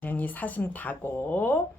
가령이 사슴 타고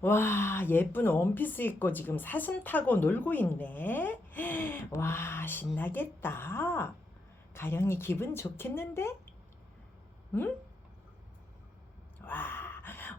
와 예쁜 원피스 입고 지금 사슴 타고 놀고 있네. 와 신나겠다. 가령이 기분 좋겠는데? 응? 와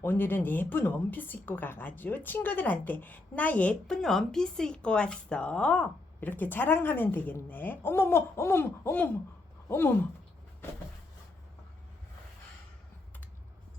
오늘은 예쁜 원피스 입고 가가지고 친구들한테 나 예쁜 원피스 입고 왔어. 이렇게 자랑하면 되겠네. 어머머 어머머 어머머 어머머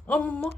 어머머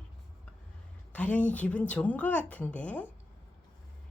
가령이 기분 좋은 것 같은데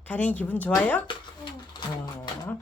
가령이 기분 좋아요? 어.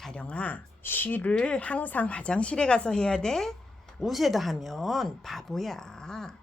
가령아 쉬를 항상 화장실에 가서 해야 돼? 옷에다 하면 바보야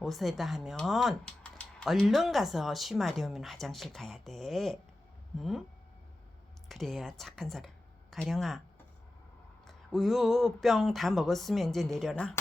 옷에다 하면 얼른 가서 쉬 마려우면 화장실 가야 돼 응? 그래야 착한 사람 가령아 우유병 다 먹었으면 이제 내려놔.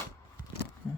응.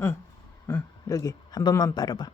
응, 응, 여기 한 번만 빨아봐.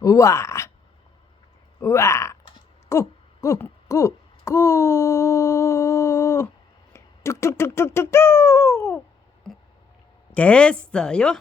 우와, 우와, 꾹, 꾹, 꾹, 꾹, 뚝뚝뚝뚝뚝뚝. 됐어요.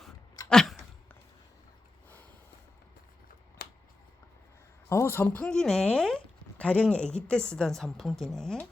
어, 선풍기네. 가령이 아기 때 쓰던 선풍기네.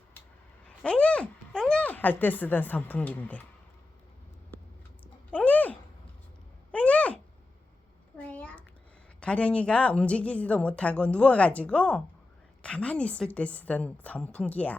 응애, 응애 할 때 쓰던 선풍기인데. 응애, 응애. 왜요? 가령이가 움직이지도 못하고 누워가지고 가만히 있을 때 쓰던 선풍기야.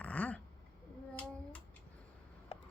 왜?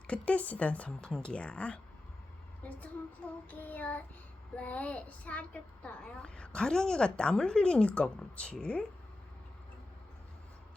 그때 쓰던 선풍기야. 선풍기를 왜 사줬어요? 가령이가 땀을 흘리니까 그렇지.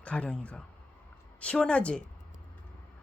가령이가 시원하지?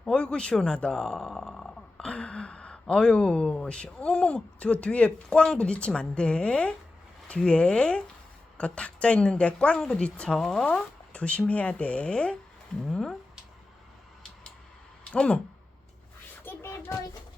어이구 시원하다. 아유, 시... 어머머, 저 뒤에 꽝 부딪히면 안 돼. 뒤에 그 탁자 있는데 꽝 부딪혀. 조심해야 돼. 응? 어머,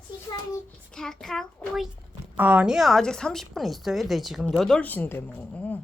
시간이 다 가고 있. 아니야 아직 30분 있어야 돼. 지금 8시인데 뭐.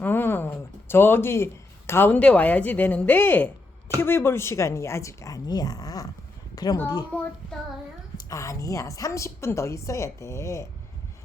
응, 저기 가운데 와야지 되는데 TV 볼 시간이 아직 아니야. 그럼 우리 너무 떠요? 아니야 30분 더 있어야 돼.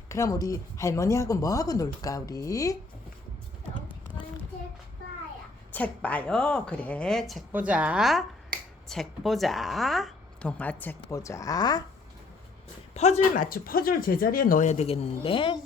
그럼 우리 할머니하고 뭐 하고 놀까 우리? 언제 봐요? 책 봐요. 그래 책 보자. 책 보자. 동화책 보자. 퍼즐 맞추 퍼즐 제자리에 넣어야 되겠는데.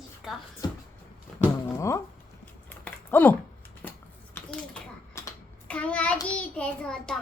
이거 어? 어머 강아지 대서동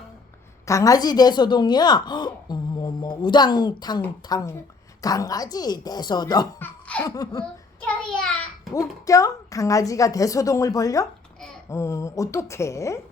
강아지 대소동이야? 헉, 어머머 우당탕탕 강아지 대소동 웃겨야. 웃겨? 강아지가 대소동을 벌려? 응. 어 어떡해?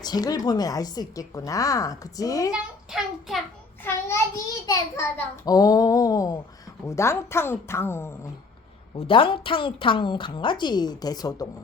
책을 보면 알 수 있겠구나 그지? 우당탕탕 강아지 대서동. 어 우당탕탕 우당탕탕 강아지 대소동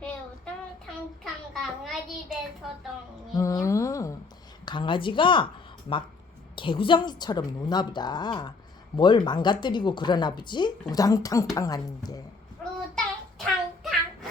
왜 우당탕탕 강아지 대 음 강아지가 막 개구장이처럼 노나 보다 뭘 망가뜨리고 그러나 보지? 우당탕탕 하는데 우당탕탕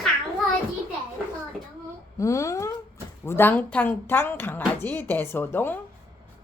강아지 대서동. 음 우당탕탕 강아지 대소동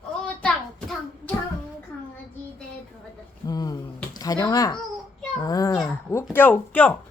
우당탕탕 강아지 대서동. 음 가령아 너무 웃겨. 응, 웃겨 웃겨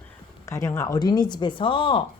가령아 어린이집에서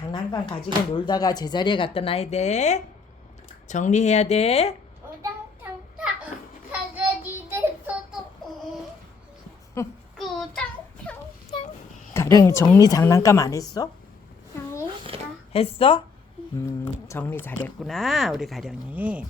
장난감 가지고 놀다가 제자리에 갖다 놔야 돼 정리해야 돼 우당탕탕. 우당탕탕 가령이 정리 장난감 안 했어? 정했어. 했어? 음 정리 잘했구나 우리 가령이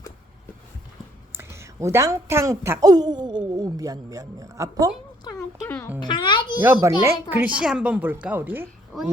우당탕탕 오오오오 미안 미안 미안 아파? 탕탕 응. 강아지 여볼래? 대서동. 글씨 한번 볼까 우리? 우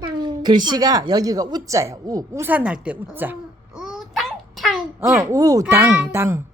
당탕 글씨가 여기가 우자야. 우 우산 할 때 우자. 우당탕 어 우당당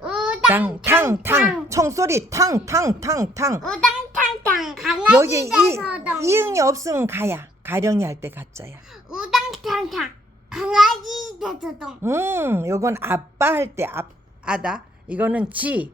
우당탕탕 탕탕탕. 총소리 탕탕탕탕. 우당탕탕. 강아지 여기 이 대서동. 이응이 없으면 가야. 가령이 할 때 가짜야. 우당탕탕. 강아지 대서동. 음 요건 아빠 할 때 아, 아다. 이거는 지.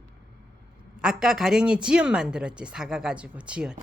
아까 가령이 지은 만들었지. 사가 가지고 지은.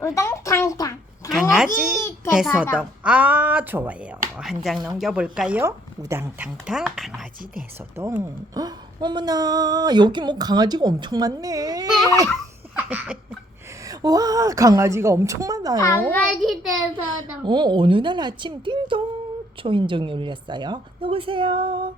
우당탕탕 강아지 대소동. 아, 좋아요. 한 장 넘겨볼까요? 우당탕탕 강아지 대소동. 헉, 어머나, 여기 뭐 강아지가 엄청 많네. 와, 강아지가 엄청 많아요. 강아지 대소동. 어, 어느 날 아침 띵동 초인종이 울렸어요. 누구세요?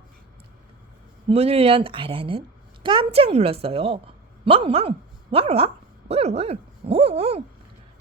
문을 연 아라는 깜짝 놀랐어요. 망망 와라 왜왜 어, 어.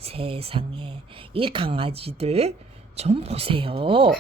세상에 이 강아지들 좀 보세요.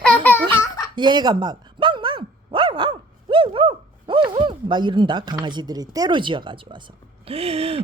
얘가 막 망망 왜왜 막 이런다. 강아지들이 때려지어 가지고 와서.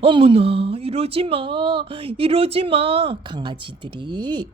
어머나 이러지 마 이러지 마. 강아지들이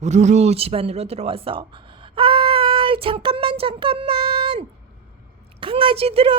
우르르 집 안으로 들어와서 아 잠깐만 잠깐만. 강아지들은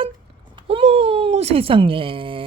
어머 세상에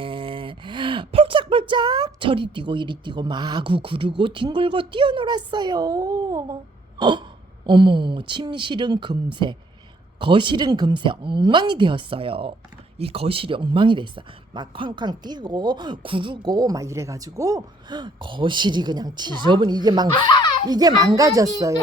펄짝펄짝 저리 뛰고 이리 뛰고 마구 구르고 뒹굴고 뛰어놀았어요. 어, 어머 침실은 금세 거실은 금세 엉망이 되었어요. 이 거실이 엉망이 됐어. 막 쾅쾅 뛰고 구르고 막 이래가지고 거실이 그냥 지저분 이게 망 이게 망가졌어요.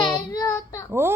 어?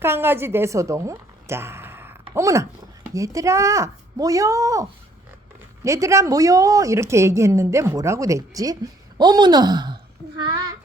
강아지 대소동. 자 어머나 얘들아 모여 얘들아 모여 이렇게 얘기했는데 뭐라고 됐지? 어머나 하,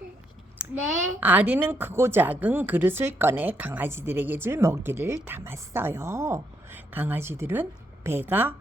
네. 아리는 크고 작은 그릇을 꺼내 강아지들에게 줄 먹이를 담았어요. 강아지들은 배가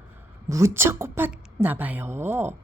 무척 고팠나 봐요.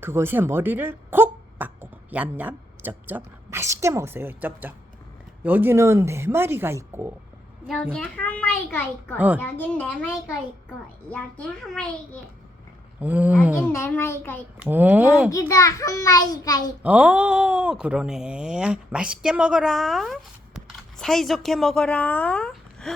그곳에 머리를 콕 박고 얌얌 쩝쩝 맛있게 먹었어요. 쩝쩝. 여기는 네 마리가 있고 여기 한 마리가 있고, 어. 여긴 네 마리가 있고, 여기 한 마리가, 음. 여긴 네 마리가 있고, 어. 여기도 한 마리가 있고. 어, 그러네. 맛있게 먹어라. 사이좋게 먹어라.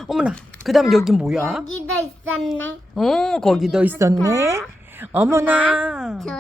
어머나, 그 다음 여기 뭐야? 여기도 있었네. 어, 거기도 있었네. 어머나. 둘,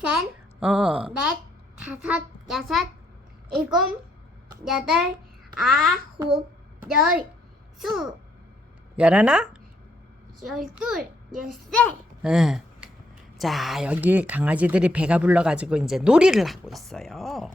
셋, 어, 넷, 다섯, 여섯, 일곱, 여덟, 아홉, 열, 수, 열하나? 열둘, 열셋. 응. 자, 여기 강아지들이 배가 불러가지고 이제 놀이를 하고 있어요.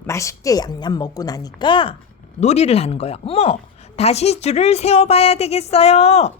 맛있게 얌얌 먹고 나니까 놀이를 하는 거야. 어머, 다시 줄을 세워봐야 되겠어요.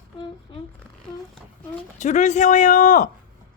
줄을 세워요.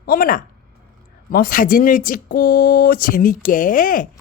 어머나, 뭐 사진을 찍고 재밌게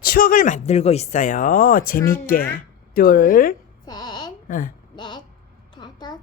추억을 만들고 있어요. 재밌게. 하나. 둘, 셋, 응. 넷, 다섯,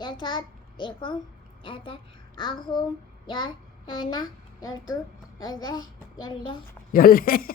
여섯, 일곱, 여덟, 아홉, 열, 열하나, 열둘, 열셋, 열넷, 열네,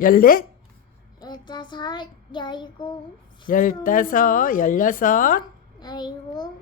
열넷, 열다섯, 열일곱, 열다섯, 열여섯, 열일곱,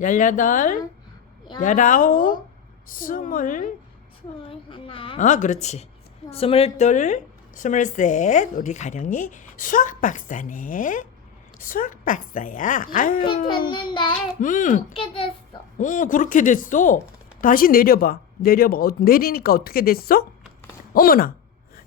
열여덟, 열아홉, 스물. 스물 하나, 어, 그렇지. 스물둘, 스물셋. 우리 가령이 수학 박사네. 수학 박사야. 이렇게 아유. 됐는데 음, 어떻게 됐어? 어, 그렇게 됐어. 다시 내려봐. 내려봐. 어, 내리니까 어떻게 됐어? 어머나.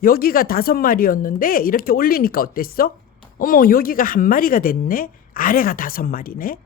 여기가 다섯 마리였는데 이렇게 올리니까 어땠어? 어머, 여기가 한 마리가 됐네. 아래가 다섯 마리네.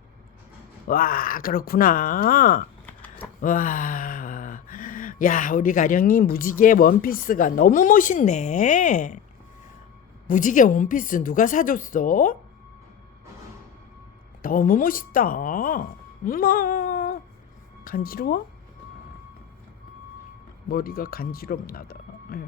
와, 그렇구나. 와. 야, 우리 가령이 무지개 원피스가 너무 멋있네. 무지개 원피스 누가 사줬어? 너무 멋있다. 엄마. 간지러워? 머리가 간지럽나다. 아유.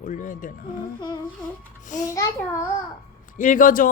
올려야 되나? 읽어줘. 읽어줘.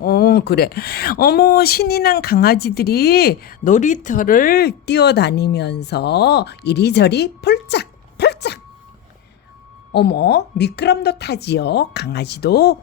어, 그래. 어머, 신이 난 강아지들이 놀이터를 뛰어다니면서 이리저리 펄짝, 펄짝. 어머, 미끄럼도 타지요. 강아지도,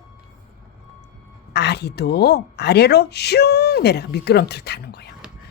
아리도 아래로 슝 내려가 미끄럼틀 타는 거야.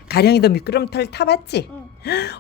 가령이도 미끄럼틀 타봤지? 응.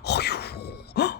어휴,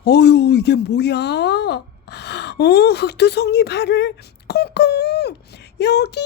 어휴, 이게 뭐야? 어, 흑두성이 발을 콩콩 여기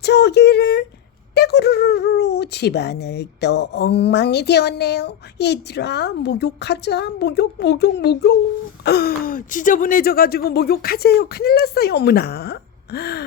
저기를 떼구르르르 집안을 또 엉망이 되었네요. 얘들아 목욕하자 목욕 목욕 목욕 아, 지저분해져가지고 목욕하세요. 큰일 났어요 어머나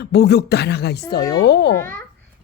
목욕도 하나가 있어요.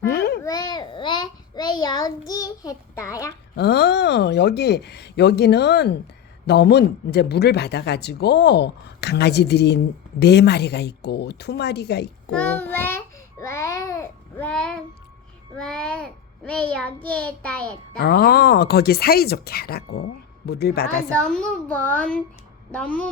응? 왜왜왜 왜 여기 했다야? 어 여기 여기는 너무 이제 물을 받아가지고 강아지들이 네 마리가 있고 두 마리가 있고 왜왜왜왜왜 여기에다 했다? 어 거기 사이좋게 하라고 물을 아, 받아서 너무 먼 너무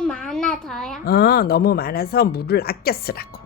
많아서요. 어 너무 많아서 물을 아껴 쓰라고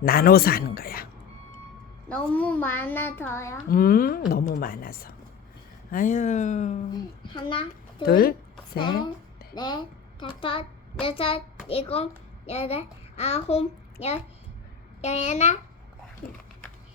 나눠서 하는 거야 너무 많아서요. 음 너무 많아서 아유 하나, 둘, 둘, 셋, 셋, 넷, 다섯, 여섯, 일곱, 여덟, 아홉, 열, 열하나,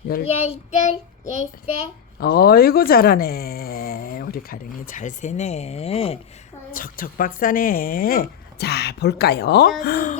열. 열둘, 열세. 어이구 잘하네. 우리 가령이 잘 세네. 척척 박사네. 자 볼까요?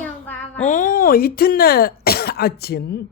여기 봐봐. 어 이튿날 아침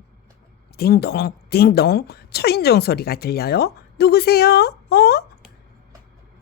딩동 딩동 초인종 소리가 들려요. 누구세요? 어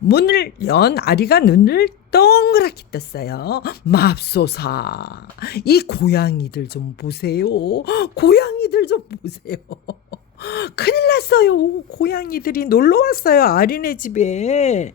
문을 연 아리가 눈을 동그랗게 떴어요. 맙소사. 이 고양이들 좀 보세요. 고양이들 좀 보세요. 큰일 났어요. 고양이들이 놀러 왔어요 아리네 집에.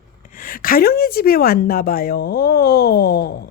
가령이 집에 왔나 봐요.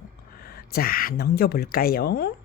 자 넘겨볼까요?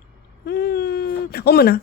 음 어머나.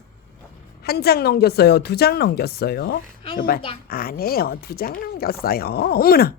한 장 넘겼어요. 두 장 넘겼어요. 한 장. 아니에요 두 장 넘겼어요. 어머나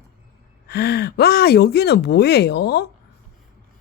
와 여기는 뭐예요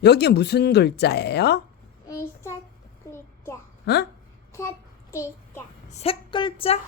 여기 무슨 글자예요 이 첫 글자, 어? 첫 글자, 색 글자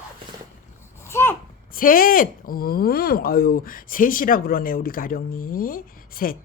셋. 셋. 음, 아유, 셋이라 그러네 우리 가령이. 셋.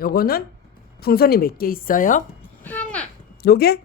요거는 풍선이 몇 개 있어요? 하나, 요게?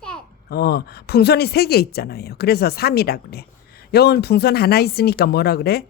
셋. 어, 풍선이 세 개 있잖아요. 그래서 3이라 그래. 요건 풍선 하나 있으니까 뭐라 그래?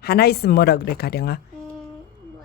하나 있으면 뭐라 그래, 가령아? 음, 몰라.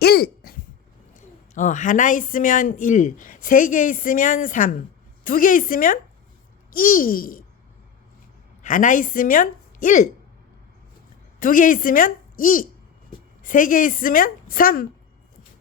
1. 어, 하나 있으면 1. 세 개 있으면 3. 두 개 있으면 2. 하나 있으면 1. 두 개 있으면 2. 세 개 있으면 3.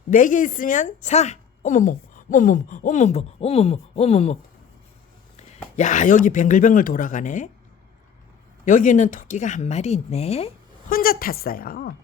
네 개 있으면 4. 어머머, 어머머, 어머머, 어머머, 어머머. 야, 여기 뱅글뱅글 돌아가네. 여기는 토끼가 한 마리 있네. 혼자 탔어요.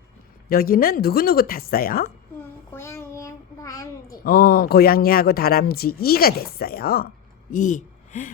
여기는 누구누구 탔어요? 음, 고양이 바람쥐. 어, 고양이하고 다람쥐 2가 됐어요. 2.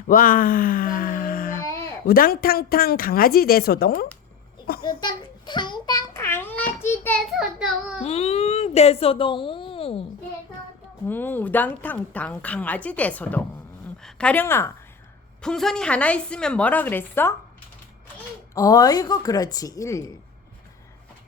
와. 왜? 우당탕탕 강아지 대소동? 당당 강아지 돼서도 음, 대소동. 돼서도 음, 우당탕탕 강아지 대소동. 가령아, 풍선이 하나 있으면 뭐라 그랬어? 어이구, 그렇지. 1.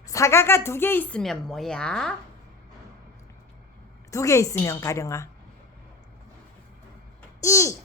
사과가 두 개 있으면 뭐야? 두 개 있으면 가령아. 2.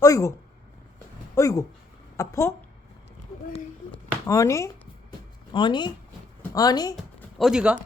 어이구. 어이구. 아파? 아니? 아니? 아니? 어디가?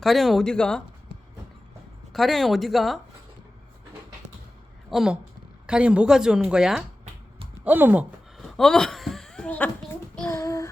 가령이 어디가? 가령이 어디가? 어머, 가령이 뭐 가져오는 거야? 어머머, 어머.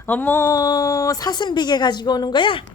어머, 사슴베개 가지고 오는 거야?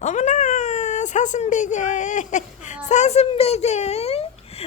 어머나, 사슴베개, 사슴베개,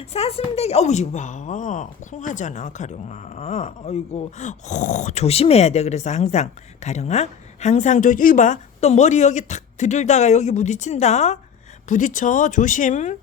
사슴베개. 어우, 이거 봐. 콩하잖아, 가령아. 아이고, 어, 조심해야 돼. 그래서 항상, 가령아, 항상 조, 이거 봐. 또 머리 여기 탁 들을다가 여기 부딪힌다. 부딪혀, 조심.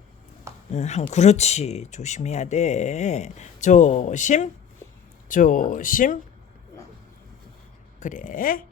응, 한, 그렇지. 조심해야 돼. 조심, 조심. 그래.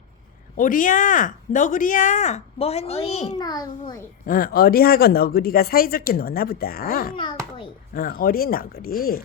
오리야, 너구리야, 뭐 하니? 어린어구이. 응, 어리하고 너구리가 사이좋게 노나 보다. 어린어구이. 응, 어리 너구리.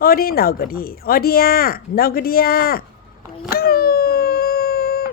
어리 너구리. 어리야, 너구리야.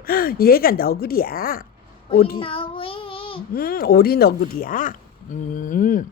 음, 얘가 너구리야. 오리. 어린어구이. 음, 오리 너구리야. 음.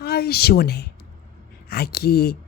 아이 시원해. 아기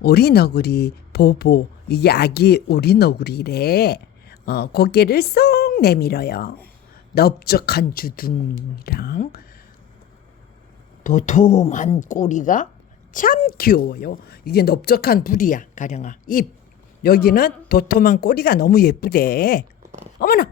오리 너구리 보보. 이게 아기 오리 너구리래. 어, 고개를 쏙 내밀어요. 넓적한 주둥이랑 도톰한 꼬리가 참 귀여워요. 이게 넓적한 불이야, 가령아. 입. 여기는 도톰한 꼬리가 너무 예쁘대. 어머나!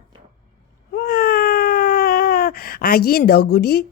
와! 아기 너구리?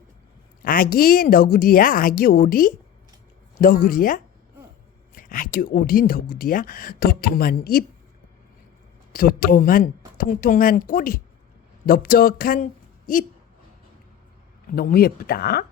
아기 너구리야? 아기 오리? 너구리야? 아기 오리 너구리야? 도톰한 입. 도톰한 통통한 꼬리, 넓적한 입. 너무 예쁘다.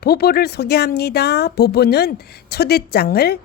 보보를 소개합니다. 보보는 초대장을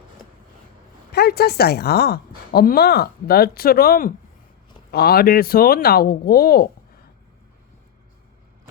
펼쳤어요. 엄마, 나처럼 알에서 나오고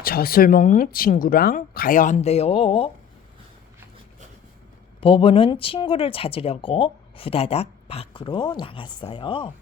젖을 먹는 친구랑 가야 한대요. 보보는 친구를 찾으려고 후다닥 밖으로 나갔어요.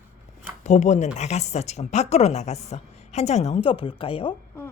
보보는 나갔어. 지금 밖으로 나갔어. 한 장 넘겨볼까요? 응.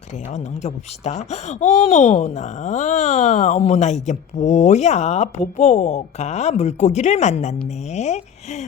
그래요. 넘겨봅시다. 어머나, 어머나, 이게 뭐야? 보보가 물고기를 만났네.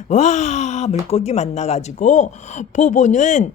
와, 물고기 만나가지고, 보보는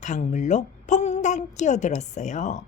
강물로 퐁당 끼어들었어요.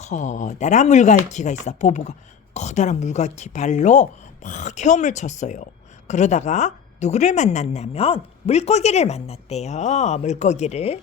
커다란 물갈퀴가 있어. 보보가 커다란 물갈퀴 발로 막 헤엄을 쳤어요. 그러다가 누구를 만났냐면 물고기를 만났대요. 물고기를.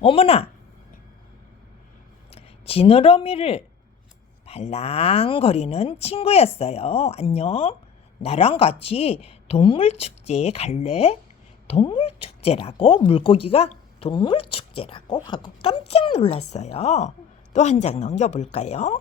어머나! 지느러미를 발랑거리는 친구였어요. 안녕. 나랑 같이 동물 축제에 갈래? 동물 축제라고 물고기가 동물 축제라고 하고 깜짝 놀랐어요. 또 한 장 넘겨볼까요?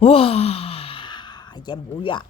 와, 이게 뭐야?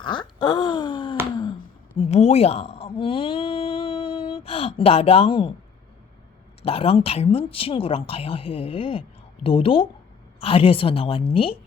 아, 뭐야? 음, 나랑 나랑 닮은 친구랑 가야 해. 너도 알에서 나왔니?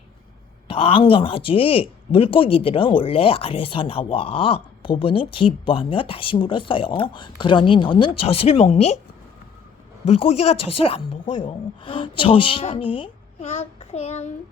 당연하지. 물고기들은 원래 알에서 나와. 보보는 기뻐하며 다시 물었어요. 그러니 너는 젖을 먹니? 물고기가 젖을 안 먹어요. 젖이라니? 아, 그럼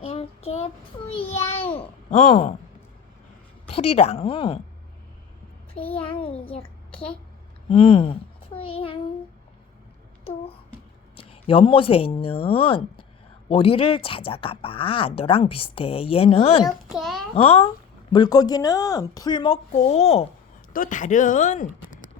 이렇게 풀이랑 어. 풀이랑, 풀이랑 이렇게 음, 풀이랑 또 연못에 있는 오리를 찾아가봐. 너랑 비슷해. 얘는 이렇게 어? 물고기는 풀 먹고 또 다른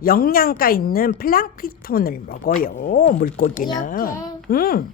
영양가 있는 플랑크톤을 먹어요. 물고기는. 이렇게. 음.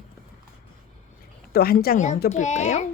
또 한장 이렇게. 넘겨 볼까요?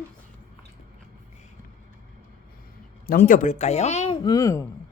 넘겨 볼까요? 이렇게. 음.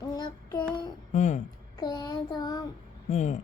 이렇게 음. 그래서 음.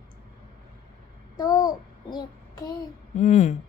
또 이렇게 음.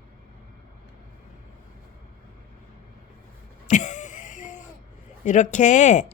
이렇게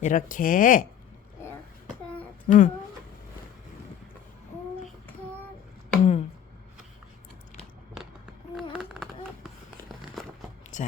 이렇게 이렇게 자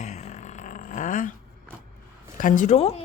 간지러워?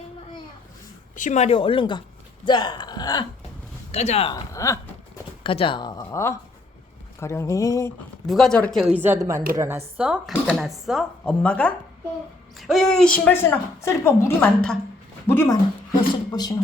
쉬마려 얼른 가. 자 가자 가자. 가령이 누가 저렇게 의자도 만들어 놨어? 갖다 놨어? 엄마가? 네. 어이 신발 신어. 슬리퍼 물이 많다. 물이 많아. 너 슬리퍼 신어.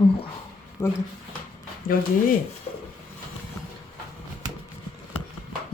어이구 여기 여기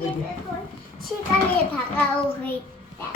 여기 시간이 다가오고 있다.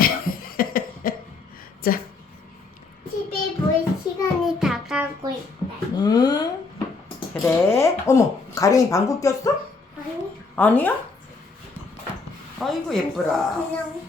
자 TV 볼 시간이 다가오고 있다. 음. 그래. 어머, 가령이 방구 꼈어? 아니, 아니야? 아이고 예쁘라. 그냥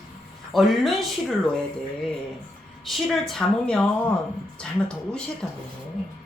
얼른 쉬를 놓아야 돼. 쉬를 잠으면 잘못 더 우시다 너.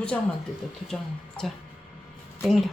두 장만 뜯어, 두 장. 자, 땡겨.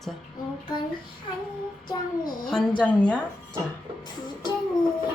자, 이건 한 장이 한 장이야. 자, 두 장이야.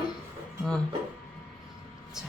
응. 자,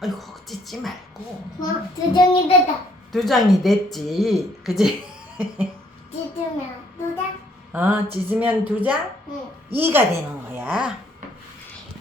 아이고 찢지 말고. 어, 두 장이 됐다. 두 장이 됐지, 그지? 찢으면 두 장. 어, 찢으면 두 장. 응. 2가 되는 거야.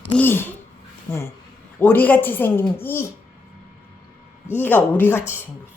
2. 응. 오리같이 생긴 2. 2가 오리같이 생겼어.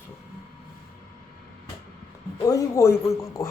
어이구, 어이구, 어이구, 어이구.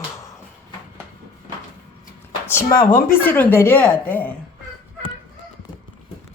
치마 원피스로 내려야 돼.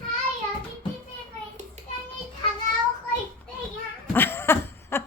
아, 여기 TV 볼 시간이 다가오고 있대요.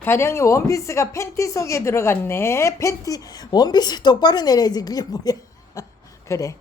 가령이 원피스가 팬티 속에 들어갔네. 팬티, 원피스 똑바로 내려야지. 그게 뭐야. 그래.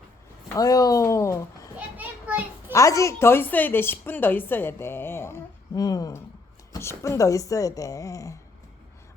어휴. TV. 아직 더 있어야 돼. 10분 더 있어야 돼. 음. 10분 더 있어야 돼.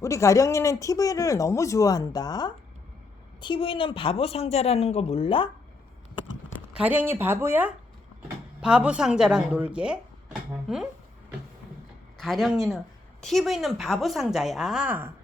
우리 가령이는 TV를 너무 좋아한다. TV는 바보 상자라는 거 몰라? 가령이 바보야? 바보 상자랑 놀게? 응? 가령이는 TV는 바보 상자야.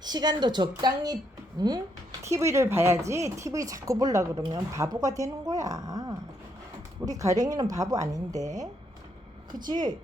시간도 적당히 응? TV를 봐야지. TV 자꾸 보려 그러면 바보가 되는 거야. 우리 가령이는 바보 아닌데. 그지?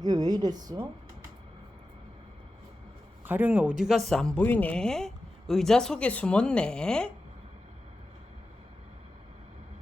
이게 왜 이랬어? 가령이 어디 갔어? 안 보이네. 의자 속에 숨었네.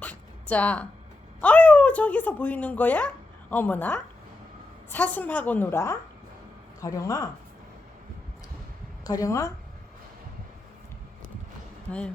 탁자. 아유, 저기서 보이는 거야? 어머나. 사슴하고 놀아. 가령아. 가령아. 아유.